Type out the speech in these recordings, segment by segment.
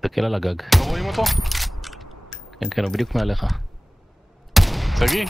תסתכל על הגג. לא רואים אותו? כן, כן, הוא בדיוק מעליך. שגיא?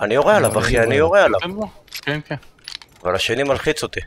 אני יורה עליו, אחי, אני יורה עליו. כן, כן. אבל השני מלחיץ אותי.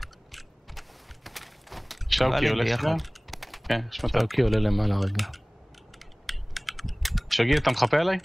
שאוקי ביחד. שנייה? כן, יש מצב. שאוקי עולה למעלה רגע. שגיא, אתה מחפה עליי?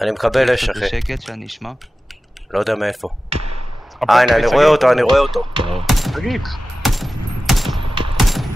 אני מקבל אש, אחי. בשקט שאני אשמע. לא יודע מאיפה. אה, הנה, אני. רואה אותו, אני רואה אותו. שגיא.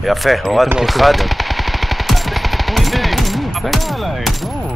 יפה, הורדנו אחד. חפה עליי, נו.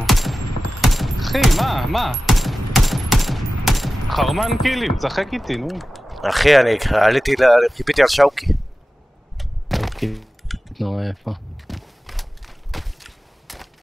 אחי, מה, מה? חרמן קילים, תשחק איתי, נו. אחי, אני עליתי, ל- חיפיתי על שאוקי. שאוקי. נו, איפה?